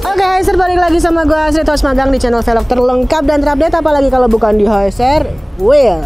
Oke, Heiser balik lagi sama gue Asri Tos Magang di channel vlog terlengkap dan terupdate apalagi kalau bukan di Heiser Will.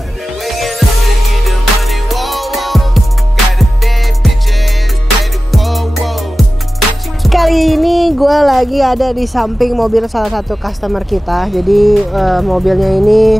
Kali ini gue lagi ada di samping mobil salah satu customer kita. Jadi eh, mobilnya ini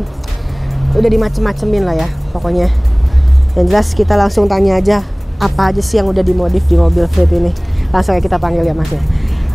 udah dimacem-macemin lah ya pokoknya. Yang jelas kita langsung tanya aja apa aja sih yang udah dimodif di mobil Fleet ini. Langsung aja kita panggil ya Mas ya.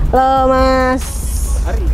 Halo Mas. Ari.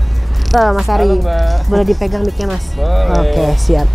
Halo Mas Ari. Halo, Mbak. Boleh dipegang mic-nya Mas? Boleh. Oke, siap.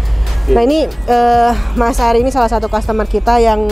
Nah ini eh, Mas Ari ini salah satu customer kita yang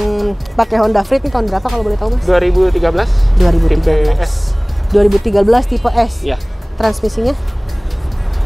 pakai Honda Freed ini tahun berapa kalau boleh tahu Mas? 2013 tipe 2013. S 2013 tipe S. ya Transmisinya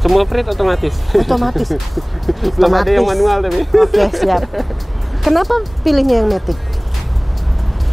semua print otomatis otomatis. belum ada yang Otomatis. manual tapi Oke, siap. Kenapa pilihnya yang Matic?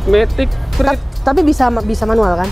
Matic Ta- print tapi bisa bisa manual kan?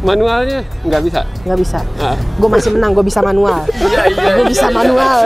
Manualnya nggak bisa Nggak bisa. ah. Gue masih menang, gue bisa manual. iya iya gue bisa manual.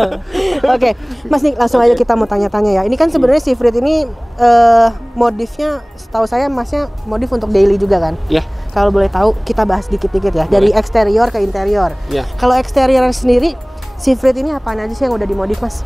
Oke, Mas nih langsung aja kita mau tanya-tanya ya. Ini kan sebenarnya si Frit ini eh, modifnya, setahu saya Masnya modif untuk daily juga kan? ya Kalau boleh tahu, kita bahas dikit-dikit ya. Dari Boleh. eksterior ke interior. ya Kalau eksterior sendiri, si Frit ini apaan aja sih yang udah dimodif Mas?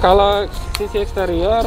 kalau sisi eksterior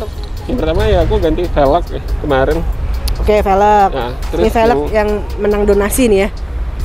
yang pertama ya aku ganti velg ya kemarin Oke, velg. Nah, ini velg yang- yang menang donasi nih ya.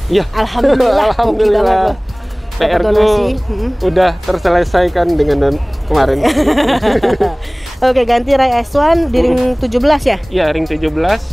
iya Alhamdulillah, alhamdulillah PR ku donasi, mm-mm. udah terselesaikan dengan don- kemarin Oke, ganti Ray S1 di ring 17 ya? ya ring 17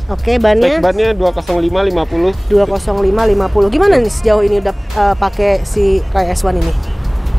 Oke, Spek bannya bannya 205 50 20550. Gimana nih sejauh ini udah eh, pakai si Ray S1 ini?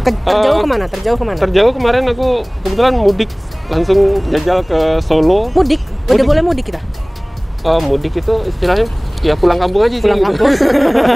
Ke- terjauh Eh, ke mana? Terjauh ke mana? Terjauh kemarin aku kebetulan mudik langsung jajal ke Solo. mudik. Udah Mudik. boleh mudik kita? Oh, mudik itu istilahnya ya pulang kampung aja Pulang sih. gitu. kampung.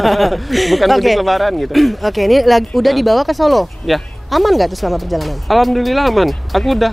Bukan Oke. mudik lebaran gitu. Oke, ini lagi, udah Nah. dibawa ke Solo. Ya, Aman nggak tuh selama perjalanan? alhamdulillah aman. Aku udah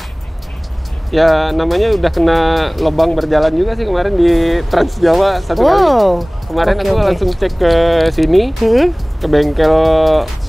ya namanya udah kena lubang berjalan juga sih kemarin di Trans Jawa satu kali. Wow. Kemarin Oke, aku oke. langsung cek ke sini Hmm? ke bengkel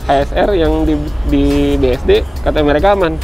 HSR yang di di BSD kata mereka aman.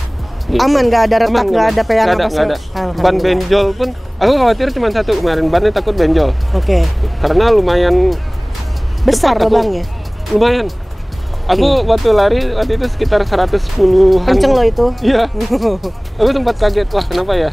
Gitu. Aman, nggak ada retak, nggak ada peyang nggak ada, apa nggak ada. Ban benjol pun, aku khawatir cuma satu kemarin bannya takut benjol Oke. karena lumayan Besar lubangnya. lumayan. Aku waktu lari waktu itu sekitar 110-an. Kenceng loh itu. Iya. aku sempat kaget wah kenapa ya.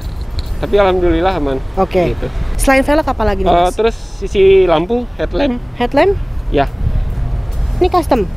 Tapi alhamdulillah aman. Oke. Gitu. Selain velg apa lagi nih, Mas? terus sisi lampu headlamp Headlamp? ya. Ini custom.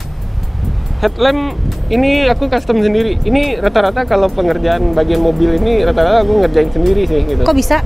Headlamp ini aku custom sendiri. Ini rata-rata kalau pengerjaan bagian mobil ini rata-rata aku ngerjain sendiri sih gitu. Kok bisa?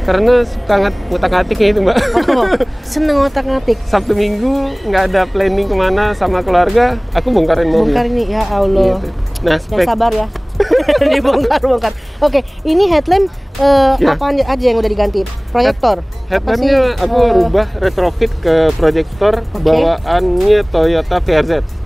Karena suka ngat utak atiknya itu mbak. Oh, seneng otak-ngatik. Sabtu Minggu nggak ada planning ke mana sama keluarga, aku bongkarin mobil. Bongkar ini ya Allah. Gitu. Nah Yang spek sabar ya. Dibongkar, bongkar. Oke, ini headlamp eh, Ya. apa aja yang udah diganti? Proyektor. Sih? headlampnya aku Eh, rubah retrofit ke proyektor Oke. bawaannya Toyota VRZ.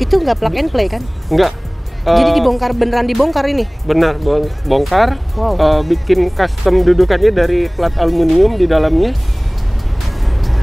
Itu nggak plug and play kan? Enggak. Jadi eh, dibongkar beneran dibongkar ini. Benar, bong- bongkar. Wow. eh, bikin custom dudukannya dari plat aluminium di dalamnya.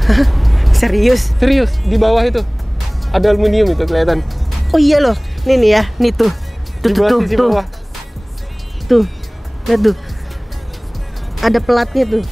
Serius? Serius, di bawah itu ada aluminium itu kelihatan. Oh iya loh. Nih nih ya, nih tuh. Tuh Di tuh bawah tuh. tuh. bawah. Tuh. Lihat tuh. Ada pelatnya tuh.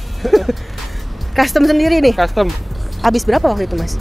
Custom sendiri nih. Custom. Habis berapa waktu itu, Mas?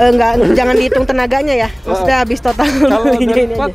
Eh, enggak, jangan dihitung tenaganya ya. Maksudnya habis total Kalau aja.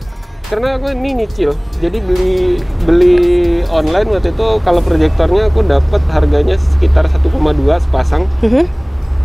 karena aku ini nyicil. Jadi beli beli online waktu itu kalau proyektornya aku dapat harganya sekitar 1,2 sepasang. Mhm.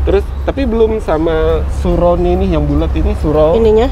Terus tapi belum sama suron ini yang bulat ini surau Ininya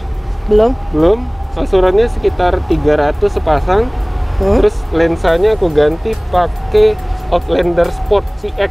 belum. belum. Suronnya sekitar 300 sepasang. Hmm. Terus lensanya aku ganti pakai Outlander Sport CX.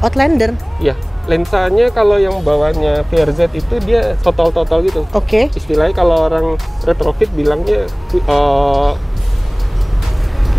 Outlander. Ya, lensanya kalau yang bawahnya VRZ itu dia total-total gitu. Oke. Istilahnya kalau orang retrofit bilangnya eh,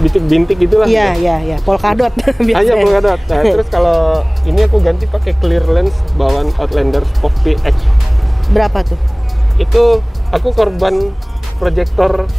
bintik-bintik gitulah. Iya, gitu. iya, iya. Polkadot Hanya biasanya. polkadot. Nah, terus kalau ini aku ganti pakai clear lens bawaan Outlander Sport PX. Berapa tuh? itu aku korban proyektor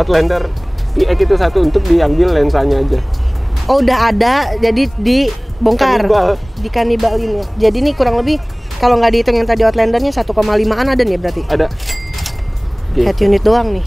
Outlander PX itu satu untuk diambil lensanya aja. Oh, udah ada jadi Kanibal. Di kanibalin ya. Jadi ini kurang lebih kalau nggak dihitung yang tadi Outlandernya 1,5an ada nih berarti. Ada. Oke. Head unit doang nih.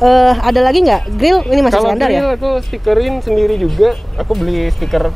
Eh, ada lagi nggak? Grill ini masih Kalau standar grill ya? aku stikerin sendiri juga. Aku beli stiker.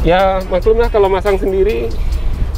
Ya maklum lah kalau masang sendiri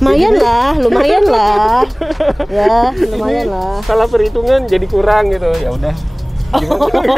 Lumayan lah, lumayan lah. Ya, lumayan lah. Salah perhitungan jadi kurang gitu. Ya udah.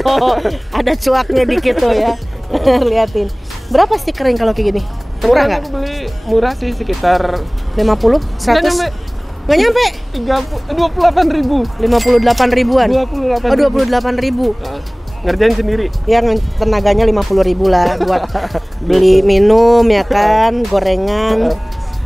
Oh, ada cuaknya dikit tuh ya. Liatin. Berapa stiker yang kalau kayak gini? Murah nggak? beli murah sih sekitar 50? nggak 100? nyampe Nggak nyampe? 30 28 ribu 58 ribuan? 28 Oh, 28 ribu. Nah, ngerjain sendiri Ya tenaganya 50 ribu lah buat beli minum ya kan, gorengan.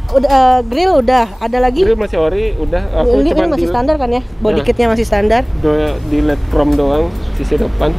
Udah eh, grill udah, ada lagi? grill masih ori udah aku Ini, ini masih standar kan ya? Body Nah. kitnya masih standar. do- di led chrome doang sisi depan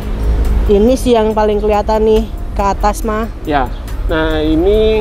Ini sih yang paling kelihatan nih ke atas mah. ya nah ini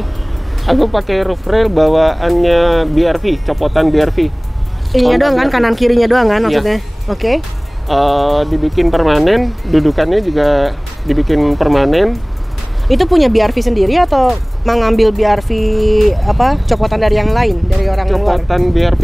aku pakai roof rail bawaannya BRV copotan BRV Ininya doang kan, BRV. kanan kirinya doang kan Iya. maksudnya. Oke. Eh, dibikin permanen dudukannya juga dibikin permanen Itu punya BRV sendiri atau mengambil BRV apa copotan dari yang lain, dari orang luar? copotan BRV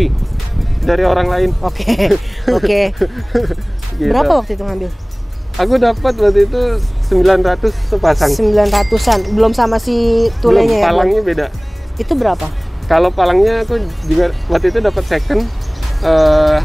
dari orang lain Oke. Oke. gitu. Berapa waktu itu ngambil? Aku dapat waktu itu 900 sepasang. 900-an. Belum sama si belum tulenya ya. palangnya beda. Bang? Itu berapa? kalau palangnya aku juga waktu itu dapat second eh,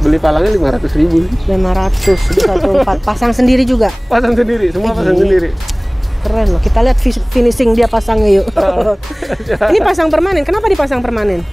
beli palangnya 500 ribu. 500 di satu empat. Pasang sendiri juga? Pasang sendiri semua pasang sendiri. keren loh. Kita lihat finishing dia pasangnya yuk. Ini pasang permanen. Kenapa dipasang permanen?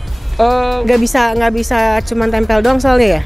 Nggak bisa nggak bisa cuman tempel doang soalnya ya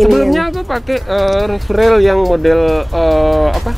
sebelumnya aku pakai roof rail yang model eh, apa?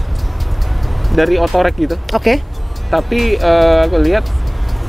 Dari otorek gitu. Oke. Tapi eh, aku lihat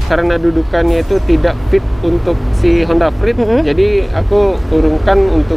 karena dudukannya itu tidak fit untuk si Honda Freed Mhm. jadi aku urungkan untuk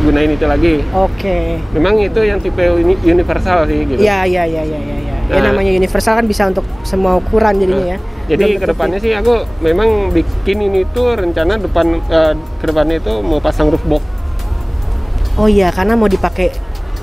gunain itu lagi. Oke. Memang itu yang tipe uni- universal sih gitu. Ya ya ya ya ya ya Ya, Nah. namanya universal kan bisa untuk semua ukuran jadinya ya. Jadi Belum ke depannya sih aku memang bikin ini tuh rencana depan eh, ke depannya itu mau pasang roof box. Oh iya karena mau dipakai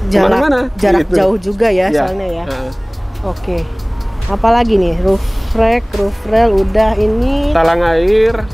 jarak jarak gitu. jauh juga ya, Ya, soalnya ya. Heeh. oke. Apalagi nih? Roof rack roof rail udah ini. Talang air.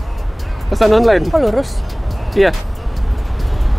Pesan online. Kok lurus? Iya.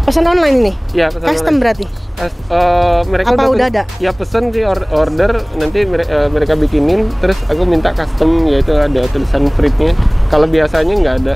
Pesan online ini? Iya pesan custom online. berarti? As- eh, mereka Apa udah ada? Ya pesen sih or- order. Nanti mere- eh, mereka bikinin. Terus aku minta custom yaitu ada tulisan freednya. Kalau biasanya nggak ada.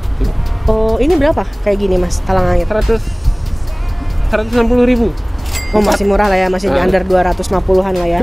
oh ini berapa? Kayak gini mas talang air. 100 160 ribu. Oh masih murah lah ya, masih di Ah. under 250-an lah ya.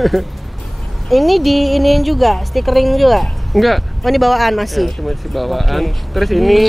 ini di iniin juga, stickering juga. Enggak. Oh ini bawaan Ya, masih. cuma si bawaan. Oke. Terus ini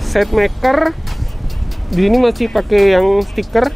set maker. Di ini masih pakai yang stiker.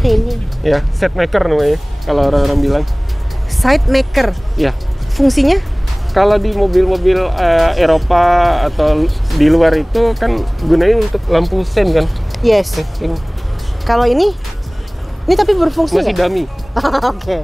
Ini Ya, set maker namanya. Kalau orang-orang bilang. side maker. Ya. Fungsinya? Kalau di mobil-mobil eh, Eropa atau di luar itu kan gunain untuk lampu sen kan. Yes. Eh, ini Kalau ini ini tapi berfungsi masih nggak? dummy. Oke.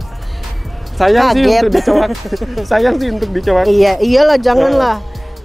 Sayang sih Kaget. untuk dicoak. Sayang sih untuk dicoak. Iya, iyalah janganlah.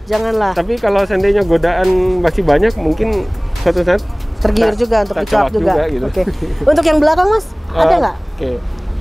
Janganlah. Tapi kalau seandainya godaan masih banyak, mungkin suatu saat Tergiur tak- juga untuk coak juga. juga gitu. Oke. Untuk yang belakang Mas, ada eh, nggak? Oke.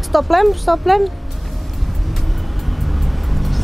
Stop lamp, stop lamp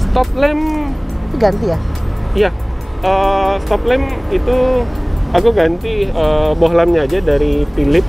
Stop lamp, ganti ya? iya. Eh, stop lamp itu aku ganti eh, bohlamnya aja dari Philip.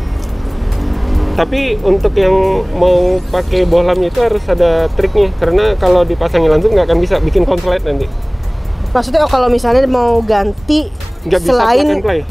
Tapi untuk yang mau pakai bohlamnya itu harus ada triknya karena kalau dipasangin langsung nggak akan bisa bikin konslet nanti. Maksudnya oh, kalau misalnya mau ganti Nggak bisa plug selain and play.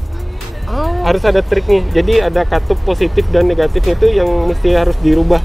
Oh, Harus ada triknya. Jadi ada katup positif dan negatif itu yang mesti harus dirubah.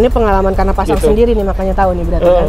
Ini pengalaman karena pasang Gitu. sendiri nih makanya tahu nih berarti Oh. kan.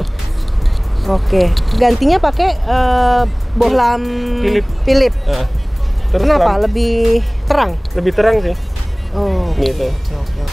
Oke, gantinya pakai eh, bohlam Philip. Philip. Nah, terus Kenapa? lamp- Lebih terang. lebih terang sih Oh. gitu.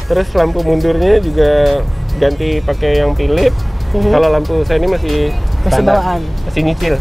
Terus lampu mundurnya juga ganti pakai yang Philip. Mhm. Kalau lampu saya ini masih Masih standar. bawaan. masih nyicil.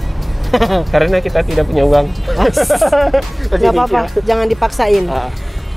Karena kita tidak punya uang. Gak apa-apa, jangan dipaksain.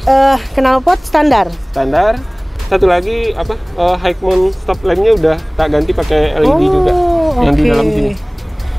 Ah, knalpot standar. standar. Satu lagi apa? eh, high mount stop lampnya udah tak ganti pakai LED juga yang di dalam sini.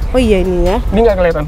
Oh iya ini ya. Ini nggak kelihatan.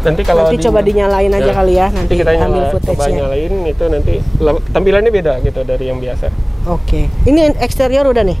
Nanti kalau nanti di- coba dinyalain aja Ya, kali ya nanti, kita ambil nyala, coba nyalain itu nanti la- tampilannya beda gitu dari yang biasa. Oke. Ini eksterior udah nih.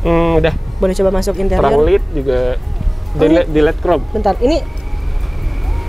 Hmm, udah Boleh coba masuk terang interior. lid juga Oh, di, di LED chrome. Bentar, ini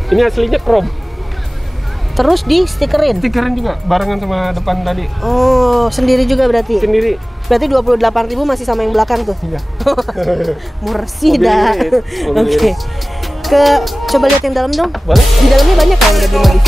Ini aslinya chrome. terus di stikerin. Stikeran juga barengan sama depan tadi Oh, sendiri juga berarti. sendiri. Berarti 28.000 masih sama yang belakang tuh. Iya. Mursi dah. Oke. Ke coba lihat yang dalam dong. Boleh? Di dalamnya banyak kan yang udah dimodif.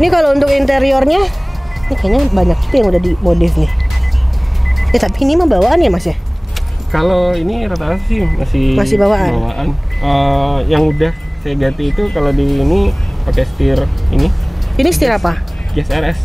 Ini kalau untuk interiornya, ini kayaknya banyak juga yang udah dimodif nih. Ya tapi ini mah bawaan ya mas ya? Kalau ini rata-rata sih masih Masih bawaan? Eh, yang udah saya ganti itu kalau di ini pakai setir ini Ini setir apa? Jazz RS.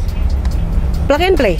Plug and play?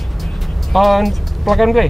On plug and play.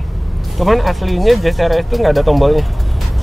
Cuman aslinya Jazz RS itu nggak ada tombolnya.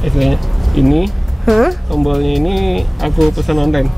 Aslinya. Ini Hah? tombolnya ini aku pesan online.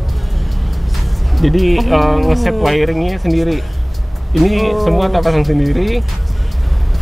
Jadi Oh. eh, ngeset wiringnya sendiri. Ini semua tak pasang sendiri.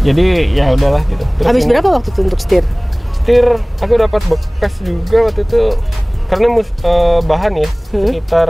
Jadi ya udahlah gitu. Terus Habis ini- berapa waktu itu untuk setir? Setir aku dapat bekas juga waktu itu karena mus- eh, bahan ya Hmm. sekitar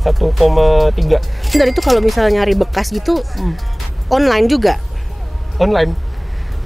1,3 Bentar itu kalau misalnya nyari bekas gitu Hmm. online juga. online.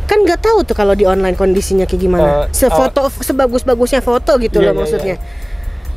Kan nggak tahu tuh kalau di online kondisinya kayak gimana. Eh, Sefoto sebagus-bagusnya foto gitu Iya, loh iya, maksudnya.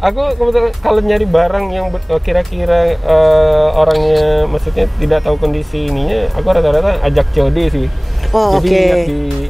Aku kebetulan kalau nyari barang yang kira-kira eh, orangnya maksudnya tidak tahu kondisi ininya, aku rata-rata ajak COD sih. Oh, Jadi oke. Hmm.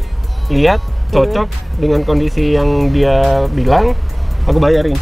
lihat cocok dengan kondisi yang dia bilang, aku bayarin.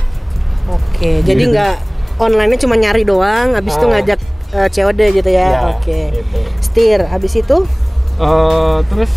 Oke, jadi Gitu. nggak online-nya cuma nyari doang, habis itu Ah. ngajak eh, COD gitu ya. Ya, Oke. gitu. Setir, habis itu Eh, terus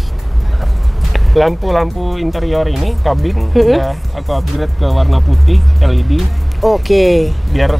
lampu-lampu interior ini kabin Mhm. udah aku upgrade ke warna putih LED oke. biar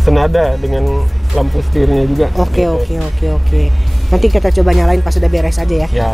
senada dengan lampu setirnya juga. Oke, gitu. oke, oke, oke. Nanti kita coba nyalain pas udah beres aja ya. Ya.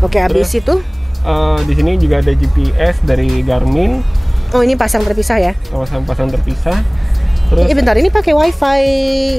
Oke, habis itu eh, di sini juga ada GPS dari Garmin, Oh, ini pasang terpisah ya. pasang-pasang terpisah. Terus Eh bentar, ini pakai WiFi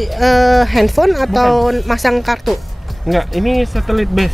eh, handphone atau masang kartu? enggak, ini satelit base.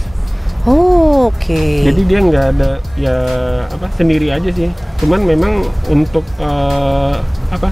Oh, oke. Jadi dia nggak ada ya apa sendiri aja sih. Cuman memang untuk eh, apa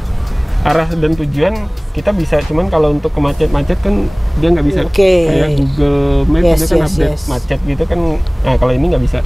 arah dan tujuan kita bisa. Cuman kalau untuk ke macet-macet kan dia nggak bisa. Oke. Kayak Google Maps Yes, itu kan yes, update yes. macet gitu kan. Nah kalau ini nggak bisa.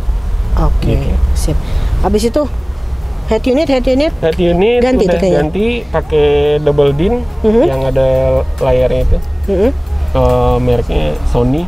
Oke, Gitu. sip. Habis itu head unit, head unit. Head unit Ganti udah ganti pakai double din Mhm. yang ada layarnya itu. Mm-mm. Eh, mereknya Sony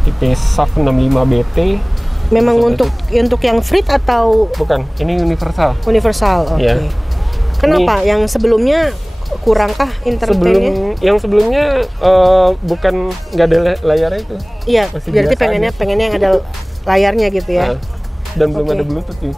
tipe SAF 65 BT Memang Sama untuk untuk yang free atau bukan ini universal universal? Oke. Iya. Kenapa? Yang sebelumnya kurangkah entertainnya? sebelum yang sebelumnya eh, bukan nggak ada la- layarnya itu Iya, masih berarti pengennya aja. pengennya yang ada layarnya gitu ya. Nah, dan belum Oke. ada bluetooth sih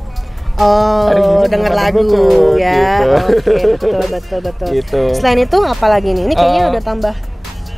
Oh, denger lagu Bluetooth, ya. gitu. Oke, betul betul betul. Gitu. Selain itu apa lagi nih? Ini kayaknya Eh, udah tambah.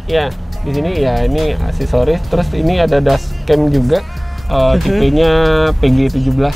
ya di sini ya ini aksesoris terus ini ada dashcam juga eh, Mhm. tipenya PG17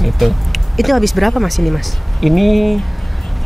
gitu Itu habis berapa Mas ini, Mas? ini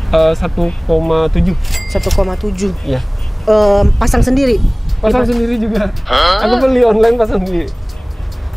eh, 1,7 1,7. ya Em, pasang sendiri. pasang sendiri juga aku beli online pasang sendiri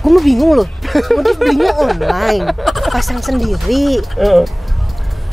Gue mau bingung loh. Motif belinya online, pasang sendiri.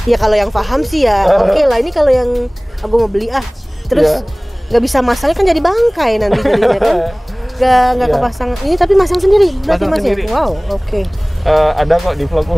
Ya kalau yang paham sih ya, oke lah. Ini kalau yang aku mau beli ah, terus Iya. nggak bisa masangnya kan jadi bangkai nanti jadinya kan. Gak nggak Iya. kepasang ini tapi masang sendiri berarti Pasang mas sendiri. ya. Wow, oke. Eh, ada kok di vlogku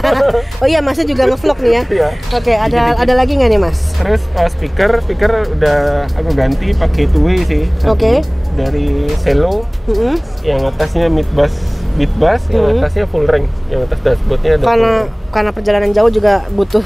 Oh iya masnya juga ngevlog nih ya. Iya. Oke ada Dikit-dikit. ada lagi nggak nih mas? Terus uh, speaker, speaker udah aku ganti pakai two way sih. Oke. Dari Selo Mm-mm. yang atasnya mid bass, beat bass, yang Mhm. atasnya full range, yang atas dashboardnya ada Karena karena perjalanan jauh juga butuh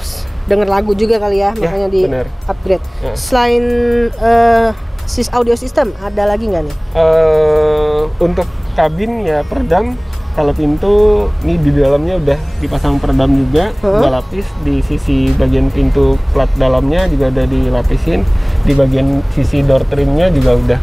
denger lagu juga kali ya, makanya di bener. upgrade. Ya. Selain eh, sis audio system ada lagi nggak nih? Eh, untuk kabin ya peredam. Kalau pintu ini di dalamnya udah dipasang peredam juga Heeh. dua lapis di sisi bagian pintu plat dalamnya juga udah dilapisin di bagian sisi door trimnya juga udah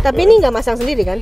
Tapi ini nggak masang sendiri kan?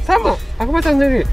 sama aku pasang sendiri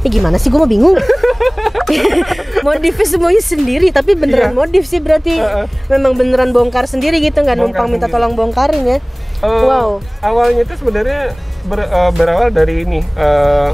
Ini gimana sih? Gue mau bingung. Modifnya semuanya sendiri, tapi beneran Iya. modif sih berarti. Heeh. Memang beneran bongkar sendiri gitu, nggak numpang minta tolong bongkarin ya. Eh, Wow. Awalnya itu sebenarnya ber- eh, berawal dari ini. eh,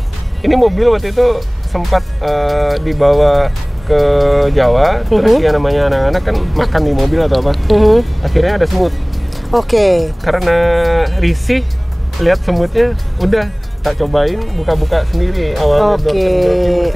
ini mobil waktu itu sempat eh, dibawa ke Jawa, terus Mhm. ya namanya anak-anak kan makan di mobil atau apa. Mhm. Akhirnya ada semut. Oke. Karena risih lihat semutnya, udah tak cobain buka-buka sendiri awalnya door Oke,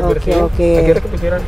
oke, oke. akhirnya kepikiran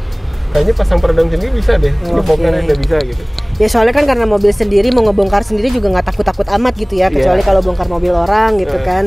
kayaknya pasang peredam sendiri bisa deh ini Oke. bongkarnya udah bisa gitu Ya soalnya kan karena mobil sendiri mau ngebongkar sendiri juga nggak takut-takut amat gitu ya, Iya. kecuali kalau bongkar mobil orang gitu Eh, kan.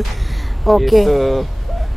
Oke. Gitu.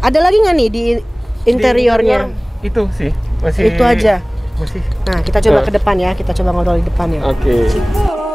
Ada lagi nggak nih di Di interiornya? interior, itu sih masih Itu aja. masih Nah, kita coba Eh. ke depan ya. Kita coba ngobrol di depan ya. oke Nah,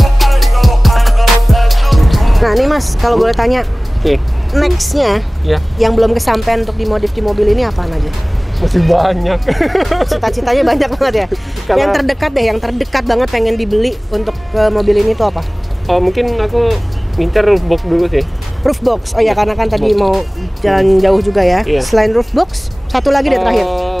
Mas, kalau boleh tanya, oke nextnya ya yang belum kesampaian untuk dimodif di mobil ini apaan aja? masih banyak Cita-citanya banyak banget ya. Kalau- Yang terdekat deh, yang terdekat banget pengen dibeli untuk ke mobil ini tuh apa? oh mungkin aku ngincar roof box dulu sih Roof box. Oh ya, karena kan tadi box. mau jalan jauh juga ya. Iya. Selain roof box, satu lagi deh terakhir. Eh,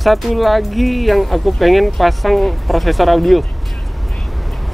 satu lagi yang aku pengen pasang prosesor audio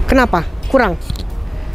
Kenapa? Kurang.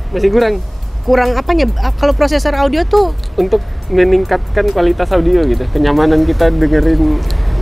masih kurang Kurang apanya? Ah, Kalau prosesor audio tuh untuk meningkatkan kualitas audio gitu kenyamanan kita dengerin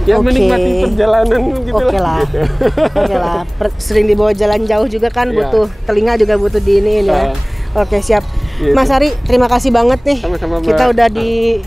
ya Oke. menikmati perjalanan gitu Oke lah. gitu. Oke lah. Per- sering dibawa jalan jauh juga kan Iya. butuh telinga juga butuh diinin ya. Oke, siap. Gitu. Mas Ari, terima kasih banget nih. Sama-sama, Mbak. Kita udah di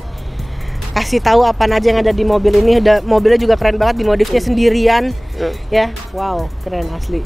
kasih tahu apa aja yang ada di mobil ini. Udah mobilnya juga keren banget, dimodifnya sendirian. Eh, Ya, wow, keren asli.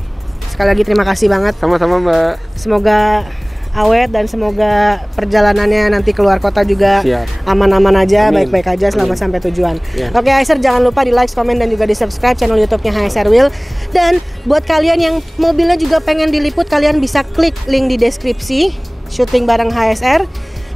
Sekali lagi terima kasih banget. sama-sama mbak Semoga awet dan semoga perjalanannya nanti keluar kota juga aman-aman aja, baik-baik aja selamat Amin. sampai tujuan. Ya. Oke, Aiser jangan lupa di like, komen dan juga di subscribe channel YouTube-nya HSR Wheel. Dan buat kalian yang mobilnya juga pengen diliput, kalian bisa klik link di deskripsi syuting bareng HSR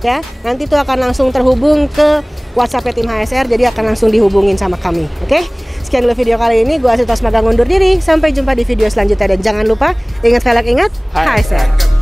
ya. Nanti tuh akan langsung terhubung ke WhatsApp tim HSR jadi akan langsung dihubungin sama kami. Oke? Sekian dulu video kali ini. Gua Asitos Magang undur diri. Sampai jumpa di video selanjutnya dan jangan lupa ingat velg ingat HSR.